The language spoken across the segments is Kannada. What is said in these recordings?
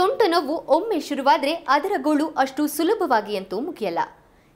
ಸೊಂಟ ನೋವು ಒಮ್ಮೆ ಶುರುವಾದರೆ ಅದರ ಗೋಳು ಅಷ್ಟು ಸುಲಭವಾಗಿ ಅಂತೂ ಮುಗಿಯಲ್ಲ.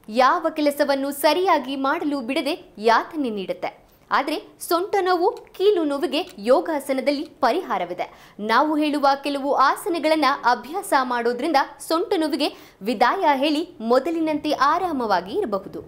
ಯಾವ ಕೆಲಸವನ್ನು ಸರಿಯಾಗಿ ಮಾಡಲು ಬಿಡದೆ ಯಾತನೆ ನೀಡುತ್ತೆ. ಆದರೆ ಸೊಂಟ ನೋವು, ಕೀಲು ನೋವಿಗೆ ಯೋಗಾಸನದಲ್ಲಿ ಪರಿಹಾರವಿದೆ. ನಾವು ಹೇಳುವ ಕೆಲವು ಆಸನಗಳನ್ನು ಅಭ್ಯಾಸ ಮಾಡೋದ್ರಿಂದ ಸೊಂಟ ನೋವಿಗೆ ವಿದಾಯ ಹೇಳಿ ಮೊದಲಿನಂತೆ ಆರಾಮವಾಗಿ ಇರಬಹುದು.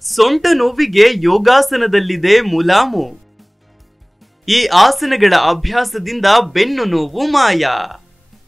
ಸೊಂಟ ನೋವಿಗೆ ಯೋಗಾಸನದಲ್ಲಿದೆ ಮುಲಾಮು. ಈ ಆಸನಗಳ ಅಭ್ಯಾಸದಿಂದ ಬೆನ್ನು ನೋವು ಮಾಯ.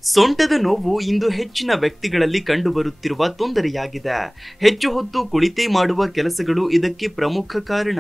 ಸೊಂಟದ ನೋವು ಇಂದು ಹೆಚ್ಚಿನ ವ್ಯಕ್ತಿಗಳಲ್ಲಿ ಕಂಡುಬರುತ್ತಿರುವ ತೊಂದರೆಯಾಗಿದೆ. ಹೆಚ್ಚು ಹೊತ್ತು ಕುಳಿತೇ ಮಾಡುವ ಕೆಲಸಗಳು ಇದಕ್ಕೆ ಪ್ರಮುಖ ಕಾರಣ.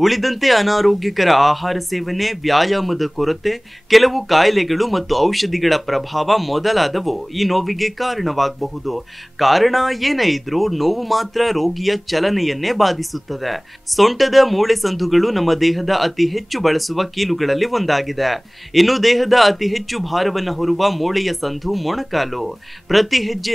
ಉಳಿದಂತೆ ಅನಾರೋಗ್ಯಕರ ಆಹಾರ ಸೇವನೆ, ವ್ಯಾಯಾಮದ ಕೊರತೆ, ಕೆಲವು ಕಾಯಿಲೆಗಳು ಮತ್ತು ಔಷಧಿಗಳ ಪ್ರಭಾವ ಮೊದಲಾದವು ಈ ನೋವಿಗೆ ಕಾರಣವಾಗಬಹುದು. ಕಾರಣ ಏನೇ ಇದ್ರೂ ನೋವು ಮಾತ್ರ ರೋಗಿಯ ಚಲನೆಯನ್ನೇ ಬಾಧಿಸುತ್ತದೆ. ಸೊಂಟದ ಮೂಳೆ ಸಂದುಗಳು ನಮ್ಮ ದೇಹದ ಅತಿ ಹೆಚ್ಚು ಬಳಸುವ ಕೀಲುಗಳಲ್ಲಿ ಒಂದಾಗಿದೆ. ಇನ್ನು ದೇಹದ ಅತಿ ಹೆಚ್ಚು ಭಾರವನ್ನು ಹೊರುವ ಮೂಳೆಯ ಸಂಧು ಮೊಣಕಾಲು. ಪ್ರತಿ ಹೆಜ್ಜೆ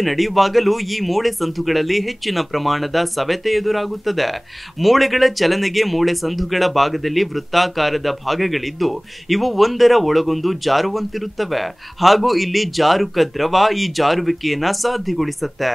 ನಡೆಯುವಾಗಲೂ ಈ ಮೂಳೆ ಸಂಧುಗಳಲ್ಲಿ ಹೆಚ್ಚಿನ ಪ್ರಮಾಣದ ಸವೆತ ಎದುರಾಗುತ್ತದೆ. ಮೂಳೆಗಳ ಚಲನೆಗೆ ಮೂಳೆ ಸಂಧುಗಳ ಭಾಗದಲ್ಲಿ ವೃತ್ತಾಕಾರದ ಭಾಗಗಳಿದ್ದು, ಇವು ಒಂದರ ಒಳಗೊಂದು ಜಾರುವಂತಿರುತ್ತವೆ. ಹಾಗೂ ಇಲ್ಲಿ ಜಾರುಕ ದ್ರವ ಈ ಜಾರುವಿಕೆಯನ್ನ ಸಾಧ್ಯಗೊಳಿಸುತ್ತೆ.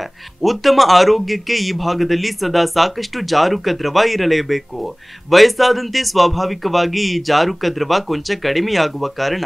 ಉತ್ತಮ ಆರೋಗ್ಯಕ್ಕೆ ಈ ಭಾಗದಲ್ಲಿ ಸದಾ ಸಾಕಷ್ಟು ಜಾರುಕ ದ್ರವ ಇರಲೇಬೇಕು. ವಯಸ್ಸಾದಂತೆ ಸ್ವಾಭಾವಿಕವಾಗಿ ಈ ಜಾರುಕ ದ್ರವ ಕೊಂಚ ಕಡಿಮೆಯಾಗುವ ಕಾರಣ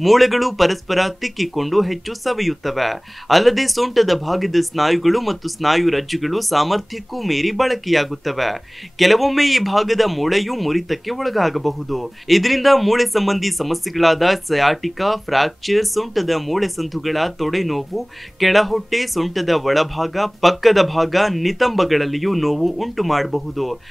ಮೂಳೆಗಳು ಪರಸ್ಪರ ತಿಕ್ಕಿಕೊಂಡು ಹೆಚ್ಚು ಸವೆಯುತ್ತವೆ ಅಲ್ಲದೆ ಸೊಂಟದ ಭಾಗದ ಸ್ನಾಯುಗಳು ಮತ್ತು ಸ್ನಾಯು ರಜ್ಜುಗಳು ಸಾಮರ್ಥ್ಯಕ್ಕೂ ಮೀರಿ ಬಳಕೆಯಾಗುತ್ತವೆ. ಕೆಲವೊಮ್ಮೆ ಈ ಭಾಗದ ಮೂಳೆಯು ಮುರಿತಕ್ಕೆ ಒಳಗಾಗಬಹುದು. ಇದರಿಂದ ಮೂಳೆ ಸಂಬಂಧಿ ಸಮಸ್ಯೆಗಳಾದ ಸಯಾಟಿಕಾ, ಫ್ರಾಕ್ಚರ್, ಸೊಂಟದ ಮೂಳೆ ಸಂಧುಗಳ ತೊಡೆ ನೋವು, ಕೆಳಹೊಟ್ಟೆ, ಸೊಂಟದ ಒಳಭಾಗ, ಪಕ್ಕದ ಭಾಗ, ನಿತಂಬಗಳಲ್ಲಿಯೂ ನೋವು ಉಂಟು ಮಾಡಬಹುದು.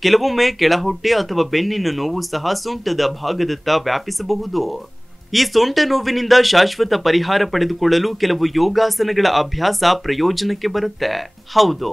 ಕೆಲವೊಮ್ಮೆ ಕೆಳಹೊಟ್ಟೆ ಅಥವಾ ಬೆನ್ನಿನ ನೋವು ಸಹ ಸೊಂಟದ ಭಾಗದತ್ತ ವ್ಯಾಪಿಸಬಹುದು. ಈ ಸೊಂಟ ನೋವಿನಿಂದ ಶಾಶ್ವತ ಪರಿಹಾರ ಪಡೆದುಕೊಳ್ಳಲು ಕೆಲವು ಯೋಗಾಸನಗಳ ಅಭ್ಯಾಸ ಪ್ರಯೋಜನಕ್ಕೆ ಬರುತ್ತೆ. ಹೌದು,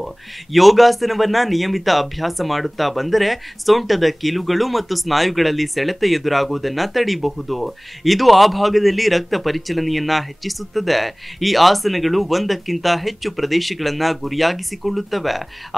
ಯೋಗಾಸನವನ್ನ ನಿಯಮಿತ ಅಭ್ಯಾಸ ಮಾಡುತ್ತಾ ಬಂದರೆ ಸೊಂಟದ ಕೀಲುಗಳು ಮತ್ತು ಸ್ನಾಯುಗಳಲ್ಲಿ ಸೆಳೆತ ಎದುರಾಗುವುದನ್ನ ತಡೆಯಬಹುದು ಇದು ಆ ಭಾಗದಲ್ಲಿ ರಕ್ತ ಪರಿಚಲನೆಯನ್ನ ಹೆಚ್ಚಿಸುತ್ತದೆ. ಈ ಆಸನಗಳು ಒಂದಕ್ಕಿಂತ ಹೆಚ್ಚು ಪ್ರದೇಶಗಳನ್ನ ಗುರಿಯಾಗಿಸಿಕೊಳ್ಳುತ್ತವೆ.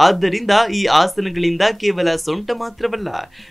ಆದ್ದರಿಂದ ಈ ಆಸನಗಳಿಂದ ಕೇವಲ ಸೊಂಟ ಮಾತ್ರವಲ್ಲ,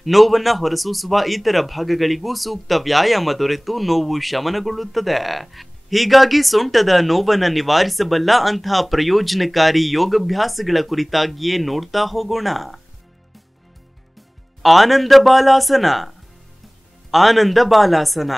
ನೋವನ್ನ ಹೊರಸೂಸುವ ಇತರ ಭಾಗಗಳಿಗೂ ಸೂಕ್ತ ವ್ಯಾಯಾಮ ದೊರೆತು ನೋವು ಶಮನಗೊಳ್ಳುತ್ತದೆ. ಹೀಗಾಗಿ ಸೊಂಟದ ನೋವನ್ನು ನಿವಾರಿಸಬಲ್ಲ ಅಂತಹ ಪ್ರಯೋಜನಕಾರಿ ಯೋಗಾಭ್ಯಾಸಗಳ ಕುರಿತಾಗಿಯೇ ನೋಡ್ತಾ ಹೋಗೋಣ. ಆನಂದ ಬಾಲಾಸನ. ಆನಂದ ಬಾಲಾಸನ.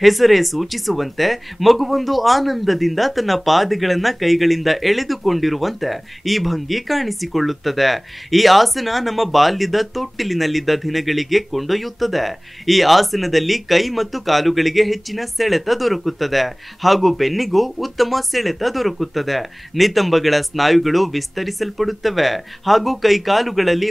ಹೆಸರೇ ಸೂಚಿಸುವಂತೆ, ಮಗುವೊಂದು ಆನಂದದಿಂದ ತನ್ನ ಪಾದಗಳನ್ನ ಕೈಗಳಿಂದ ಎಳೆದುಕೊಂಡಿರುವಂತೆ ಈ ಭಂಗಿ ಕಾಣಿಸಿಕೊಳ್ಳುತ್ತದೆ. ಈ ಆಸನ ನಮ್ಮ ಬಾಲ್ಯದ ತೊಟ್ಟಿಲಿನಲ್ಲಿದ್ದ ದಿನಗಳಿಗೆ ಕೊಂಡೊಯ್ಯುತ್ತದೆ. ಈ ಆಸನದಲ್ಲಿ ಕೈ ಮತ್ತು ಕಾಲುಗಳಿಗೆ ಹೆಚ್ಚಿನ ಸೆಳೆತ ದೊರಕುತ್ತದೆ ಹಾಗೂ ಬೆನ್ನಿಗೂ ಉತ್ತಮ ಸೆಳೆತ ದೊರಕುತ್ತದೆ. ನಿತಂಬಗಳ ಸ್ನಾಯುಗಳು ವಿಸ್ತರಿಸಲ್ಪಡುತ್ತವೆ ಹಾಗೂ ಕೈ ಕಾಲುಗಳಲ್ಲಿ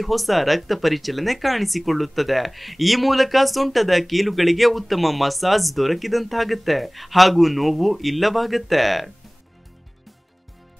ಹೊಸ ರಕ್ತ ಪರಿಚಲನೆ ಕಾಣಿಸಿಕೊಳ್ಳುತ್ತದೆ. ಈ ಮೂಲಕ ಸೊಂಟದ ಕೀಲುಗಳಿಗೆ ಉತ್ತಮ ಮಸಾಜ್ ದೊರಕಿದಂತಾಗುತ್ತೆ ಹಾಗೂ ನೋವು ಇಲ್ಲವಾಗುತ್ತೆ.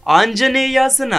ಆಂಜನೇಯಾಸನ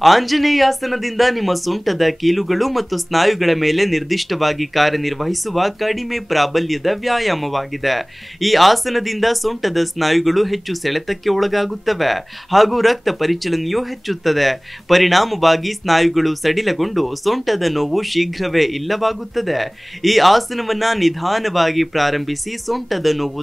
ಆಂಜನೇಯಾಸನದಿಂದ ನಿಮ್ಮ ಸೊಂಟದ ಕೀಲುಗಳು ಮತ್ತು ಸ್ನಾಯುಗಳ ಮೇಲೆ ನಿರ್ದಿಷ್ಟವಾಗಿ ಕಾರ್ಯನಿರ್ವಹಿಸುವ ಕಡಿಮೆ ಪ್ರಾಬಲ್ಯದ ವ್ಯಾಯಾಮವಾಗಿದೆ. ಈ ಆಸನದಿಂದ ಸೊಂಟದ ಸ್ನಾಯುಗಳು ಹೆಚ್ಚು ಸೆಳೆತಕ್ಕೆ ಒಳಗಾಗುತ್ತವೆ ಹಾಗೂ ರಕ್ತ ಪರಿಚಲನೆಯೂ ಹೆಚ್ಚುತ್ತದೆ. ಪರಿಣಾಮವಾಗಿ ಸ್ನಾಯುಗಳು ಸಡಿಲಗೊಂಡು ಸೊಂಟದ ನೋವು ಶೀಘ್ರವೇ ಇಲ್ಲವಾಗುತ್ತದೆ. ಈ ಆಸನವನ್ನ ನಿಧಾನವಾಗಿ ಪ್ರಾರಂಭಿಸಿ ಸೊಂಟದ ನೋವು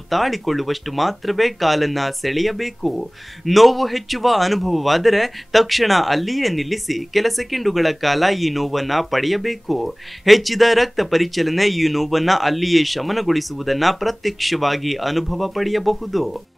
ತಾಳಿಕೊಳ್ಳುವಷ್ಟು ಮಾತ್ರವೇ ಕಾಲನ್ನ ಸೆಳೆಯಬೇಕು. ನೋವು ಹೆಚ್ಚುವ ಅನುಭವವಾದರೆ ತಕ್ಷಣ ಅಲ್ಲಿಯೇ ನಿಲ್ಲಿಸಿ ಕೆಲ ಸೆಕೆಂಡುಗಳ ಕಾಲ ಈ ನೋವನ್ನ ಪಡೆಯಬೇಕು. ಹೆಚ್ಚಿದ ರಕ್ತ ಪರಿಚಲನೆ ಈ ನೋವನ್ನ ಅಲ್ಲಿಯೇ ಶಮನಗೊಳಿಸುವುದನ್ನ ಪ್ರತ್ಯಕ್ಷವಾಗಿ ಅನುಭವ ಪಡೆಯಬಹುದು.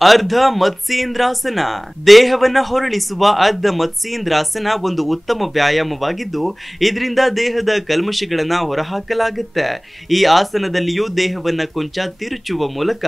ಅರ್ಧ ಮತ್ಸ್ಯೇಂದ್ರಾಸನ. ದೇಹವನ್ನ ಹೊರಳಿಸುವ ಅರ್ಧ ಮತ್ಸ್ಯೇಂದ್ರಾಸನ ಒಂದು ಉತ್ತಮ ವ್ಯಾಯಾಮವಾಗಿದ್ದು, ಇದರಿಂದ ದೇಹದ ಕಲ್ಮಶಗಳನ್ನ ಹೊರಹಾಕಲಾಗುತ್ತೆ. ಈ ಆಸನದಲ್ಲಿಯೂ ದೇಹವನ್ನ ಕೊಂಚ ತಿರುಚುವ ಮೂಲಕ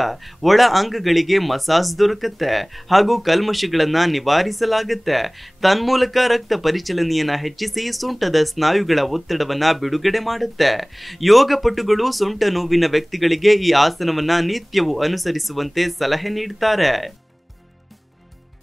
ಒಳ ಅಂಗಗಳಿಗೆ ಮಸಾಜ್ ದೊರಕುತ್ತೆ ಹಾಗೂ ಕಲ್ಮಶಗಳನ್ನ ನಿವಾರಿಸಲಾಗುತ್ತೆ. ತನ್ಮೂಲಕ ರಕ್ತ ಪರಿಚಲನೆಯನ್ನ ಹೆಚ್ಚಿಸಿ ಸೊಂಟದ ಸ್ನಾಯುಗಳ ಒತ್ತಡವನ್ನ ಬಿಡುಗಡೆ ಮಾಡುತ್ತೆ. ಯೋಗ ಪಟುಗಳು ಸೊಂಟ ನೋವಿನ ವ್ಯಕ್ತಿಗಳಿಗೆ ಈ ಆಸನವನ್ನ ನಿತ್ಯವೂ ಅನುಸರಿಸುವಂತೆ ಸಲಹೆ ನೀಡುತ್ತಾರೆ है।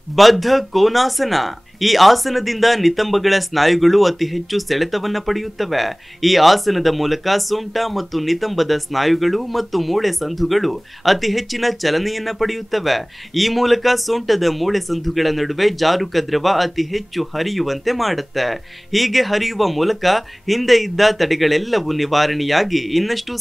बद्ध कोनासना ಈ ಆಸನದಿಂದ ನಿತಂಬಗಳ ಸ್ನಾಯುಗಳು ಅತಿ ಹೆಚ್ಚು ಸೆಳೆತವನ್ನ ಪಡೆಯುತ್ತವೆ. ಈ ಆಸನದ ಮೂಲಕ ಸೊಂಟ ಮತ್ತು ನಿತಂಬದ ಸ್ನಾಯುಗಳು ಮತ್ತು ಮೂಳೆ ಸಂಧುಗಳು ಅತಿ ಹೆಚ್ಚಿನ ಚಲನೆಯನ್ನ ಪಡೆಯುತ್ತವೆ. ಈ ಮೂಲಕ ಸೊಂಟದ ಮೂಳೆ ಸಂಧುಗಳ ನಡುವೆ ಜಾರುಕ ದ್ರವ ಅತಿ ಹೆಚ್ಚು ಹರಿಯುವಂತೆ ಮಾಡುತ್ತೆ. ಹೀಗೆ ಹರಿಯುವ ಮೂಲಕ ಹಿಂದೆ ಇದ್ದ ತಡೆಗಳೆಲ್ಲವೂ ನಿವಾರಣೆಯಾಗಿ ಇನ್ನಷ್ಟು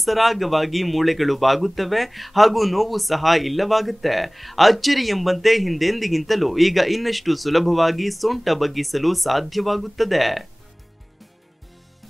ಸರಾಗವಾಗಿ ಮೂಳೆಗಳು ಬಾಗುತ್ತವೆ ಹಾಗೂ ನೋವು ಸಹ ಇಲ್ಲವಾಗುತ್ತೆ. ಅಚ್ಚರಿ ಎಂಬಂತೆ ಹಿಂದೆಂದಿಗಿಂತಲೂ ಈಗ ಇನ್ನಷ್ಟು ಸುಲಭವಾಗಿ ಬಗ್ಗಿಸಲು ಸಾಧ್ಯವಾಗುತ್ತದೆ.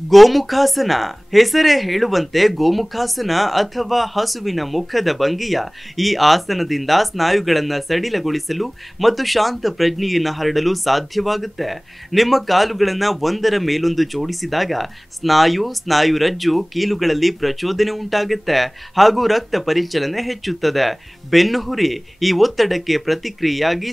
ಗೋಮುಖಾಸನ. ಹೆಸರೇ ಹೇಳುವಂತೆ ಗೋಮುಖಾಸನ ಅಥವಾ ಹಸುವಿನ ಮುಖದ ಭಂಗಿಯ ಈ ಆಸನದಿಂದ ಸ್ನಾಯುಗಳನ್ನು ಸಡಿಲಗೊಳಿಸಲು ಮತ್ತು ಶಾಂತ ಪ್ರಜ್ಞೆಯನ್ನು ಹರಡಲು ಸಾಧ್ಯವಾಗುತ್ತೆ. ನಿಮ್ಮ ಕಾಲುಗಳನ್ನು ಒಂದರ ಮೇಲೊಂದು ಜೋಡಿಸಿದಾಗ ಸ್ನಾಯು ಸ್ನಾಯು ರಜ್ಜು ಕೀಲುಗಳಲ್ಲಿ ಪ್ರಚೋದನೆ ಉಂಟಾಗುತ್ತೆ ಹಾಗೂ ರಕ್ತ ಪರಿಚಲನೆ ಹೆಚ್ಚುತ್ತದೆ. ಬೆನ್ನುಹುರಿ ಈ ಒತ್ತಡಕ್ಕೆ ಪ್ರತಿಕ್ರಿಯೆಯಾಗಿ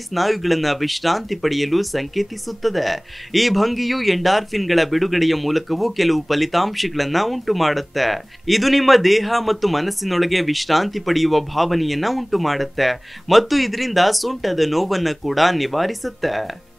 ಸ್ನಾಯುಗಳನ್ನು ವಿಶ್ರಾಂತಿ ಪಡೆಯಲು ಸಂಕೇತಿಸುತ್ತದೆ. ಈ ಭಂಗಿಯು ಎಂಡಾರ್ಫಿನ್ಗಳ ಬಿಡುಗಡೆಯ ಮೂಲಕವೂ ಕೆಲವು ಫಲಿತಾಂಶಗಳನ್ನ ಉಂಟು ಮಾಡುತ್ತೆ ಇದು ನಿಮ್ಮ ದೇಹ ಮತ್ತು ಮನಸ್ಸಿನೊಳಗೆ ವಿಶ್ರಾಂತಿ ಪಡೆಯುವ ಭಾವನೆಯನ್ನ ಉಂಟು ಮಾಡುತ್ತೆ ಮತ್ತು ಇದರಿಂದ ಸೊಂಟದ ನೋವನ್ನ ಕೂಡ ನಿವಾರಿಸುತ್ತೆ.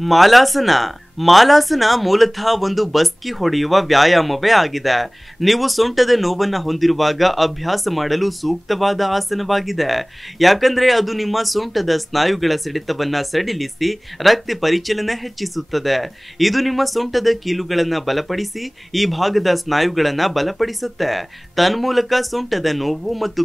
ಮಾಲಾಸನ ಮಾಲಾಸನ ಮೂಲತಃ ಒಂದು ಬಸ್ಕಿ ಹೊಡೆಯುವ ವ್ಯಾಯಾಮವೇ ಆಗಿದೆ. ನೀವು ಸೊಂಟದ ನೋವನ್ನ ಹೊಂದಿರುವಾಗ ಅಭ್ಯಾಸ ಮಾಡಲು ಸೂಕ್ತವಾದ ಆಸನವಾಗಿದೆ. ಯಾಕಂದ್ರೆ ಅದು ನಿಮ್ಮ ಸೊಂಟದ ಸ್ನಾಯುಗಳ ಸೆಡೆತವನ್ನ ಸಡಿಲಿಸಿ ರಕ್ತ ಪರಿಚಲನೆ ಹೆಚ್ಚಿಸುತ್ತದೆ. ಇದು ನಿಮ್ಮ ಸೊಂಟದ ಕೀಲುಗಳನ್ನ ಬಲಪಡಿಸಿ, ಈ ಭಾಗದ ಸ್ನಾಯುಗಳನ್ನ ಬಲಪಡಿಸುತ್ತೆ. ತನ್ಮೂಲಕ ಸೊಂಟದ ನೋವು ಮತ್ತು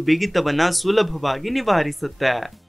ಬಿಗಿತವನ್ನ ಸುಲಭವಾಗಿ ನಿವಾರಿಸುತ್ತೆ.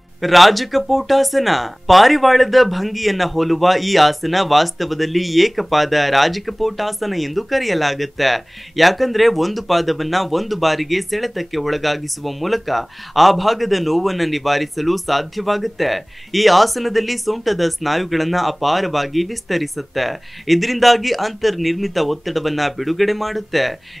ರಾಜಕಪೋಟಾಸನ. ಪಾರಿವಾಳದ ಭಂಗಿಯನ್ನ ಹೋಲುವ ಈ ಆಸನ ವಾಸ್ತವದಲ್ಲಿ ಏಕಪಾದ ರಾಜಕಪೋಟಾಸನ ಎಂದು ಕರೆಯಲಾಗುತ್ತೆ. ಯಾಕಂದ್ರೆ ಒಂದು ಪಾದವನ್ನ ಒಂದು ಬಾರಿಗೆ ಸೆಳೆತಕ್ಕೆ ಒಳಗಾಗಿಸುವ ಮೂಲಕ ಆ ಭಾಗದ ನೋವನ್ನ ನಿವಾರಿಸಲು ಸಾಧ್ಯವಾಗುತ್ತೆ. ಈ ಆಸನದಲ್ಲಿ ಸೊಂಟದ ಸ್ನಾಯುಗಳನ್ನ ಅಪಾರವಾಗಿ ವಿಸ್ತರಿಸುತ್ತೆ. ಇದರಿಂದಾಗಿ ಅಂತರ್ನಿರ್ಮಿತ ಒತ್ತಡವನ್ನ ಬಿಡುಗಡೆ ಮಾಡುತ್ತೆ.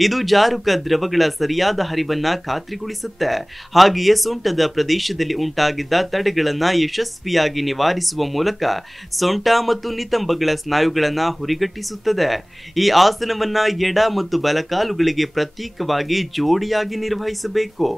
ಇದು ಜಾರುಕ ದ್ರವಗಳ ಸರಿಯಾದ ಹರಿವನ್ನ ಖಾತ್ರಿಗೊಳಿಸುತ್ತೆ. ಹಾಗೆಯೇ ಸೊಂಟದ ಪ್ರದೇಶದಲ್ಲಿ ಉಂಟಾಗಿದ್ದ ತಡೆಗಳನ್ನ ಯಶಸ್ವಿಯಾಗಿ ನಿವಾರಿಸುವ ಮೂಲಕ ಸೊಂಟ ಮತ್ತು ನಿತಂಬಗಳ ಸ್ನಾಯುಗಳನ್ನ ಹುರಿಗಟ್ಟಿಸುತ್ತದೆ. ಈ ಆಸನವನ್ನ ಎಡ ಮತ್ತು ಬಲಕಾಲುಗಳಿಗೆ ಪ್ರತ್ಯೇಕವಾಗಿ ಜೋಡಿಯಾಗಿ ನಿರ್ವಹಿಸಬೇಕು.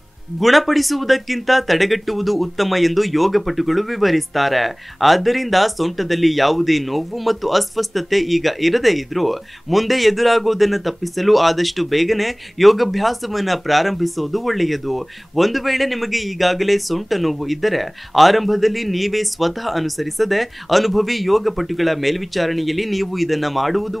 ಗುಣಪಡಿಸುವುದಕ್ಕಿಂತ ತಡೆಗಟ್ಟುವುದು ಉತ್ತಮ ಎಂದು ಯೋಗಪಟುಗಳು ವಿವರಿಸ್ತಾರೆ. ಆದ್ದರಿಂದ ಸೊಂಟದಲ್ಲಿ ಯಾವುದೇ ನೋವು ಮತ್ತು ಅಸ್ವಸ್ಥತೆ ಈಗ ಇರದೇ ಇದ್ರೂ ಮುಂದೆ ಎದುರಾಗುವುದನ್ನು ತಪ್ಪಿಸಲು ಆದಷ್ಟು ಬೇಗನೆ ಯೋಗಾಭ್ಯಾಸವನ್ನು ಪ್ರಾರಂಭಿಸುವುದು ಒಳ್ಳೆಯದು. ಒಂದು ವೇಳೆ ನಿಮಗೆ ಈಗಾಗಲೇ ಸೊಂಟ ನೋವು ಇದ್ದರೆ ಆರಂಭದಲ್ಲಿ ನೀವೇ ಸ್ವತಃ ಅನುಸರಿಸದೆ ಅನುಭವಿ ಯೋಗಪಟುಗಳ ಮೇಲ್ವಿಚಾರಣೆಯಲ್ಲಿ ನೀವು ಇದನ್ನು ಮಾಡುವುದು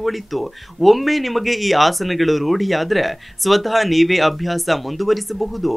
ಒಳಿತು. ಒಮ್ಮೆ ನಿಮಗೆ ಈ ಆಸನಗಳು ರೂಢಿಯಾದರೆ ಸ್ವತಃ ನೀವೇ ಅಭ್ಯಾಸ ಮುಂದುವರಿಸಬಹುದು.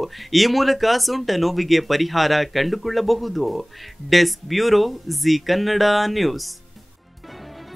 ಈ ಮೂಲಕ ಸೊಂಟ ನೋವಿಗೆ ಪರಿಹಾರ ಕಂಡುಕೊಳ್ಳಬಹುದು. Desk bureau Zee Kannada news.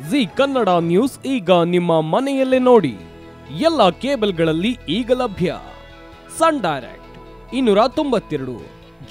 Zee Kannada news ಈಗ ನಿಮ್ಮ ಮನೆಯಲ್ಲೇ ನೋಡಿ. ಎಲ್ಲ ಕೇಬಲ್ಗಳಲ್ಲಿ ಈಗ ಲಭ್ಯ. ಸನ್ ಡೈರೆಕ್ಟ್ ಇನ್ನೂರ ತೊಂಬತ್ತೆರಡು,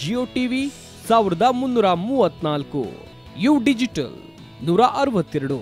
ಜಿಯೋ ಟಿವಿ ಸಾವಿರದ ಮುನ್ನೂರ ಮೂವತ್ನಾಲ್ಕು ಯು ಡಿಜಿಟಲ್ ನೂರ ಅರವತ್ತೆರಡು,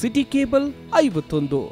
ಸಿಟಿ ಕೇಬಲ್ ಐವತ್ತೊಂದು,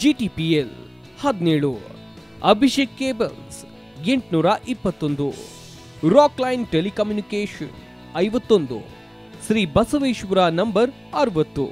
ಜಿ ಟಿ ಪಿ ಎಲ್ ಹದಿನೇಳು, ಅಭಿಷೇಕ್ ಕೇಬಲ್ಸ್ ಎಂಟುನೂರ ಇಪ್ಪತ್ತೊಂದು. ರಾಕ್ ಲೈನ್ ಟೆಲಿಕಮ್ಯುನಿಕೇಶನ್ ಐವತ್ತೊಂದು. ಶ್ರೀ ಬಸವೇಶ್ವರ ನಂಬರ್ ಅರವತ್ತು.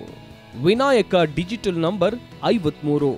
ವಿನಾಯಕ ಡಿಜಿಟಲ್ ನಂಬರ್ ಐವತ್ಮೂರು.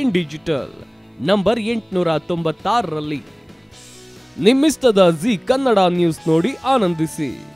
ಇನ್ ಡಿಜಿಟಲ್ ನಂಬರ್ ಎಂಟುನೂರ ತೊಂಬತ್ತಾರರಲ್ಲಿ. ನಿಮ್ಮಿಸ್ತದ ಜಿ ಕನ್ನಡ ನ್ಯೂಸ್ ನೋಡಿ ಆನಂದಿಸಿ.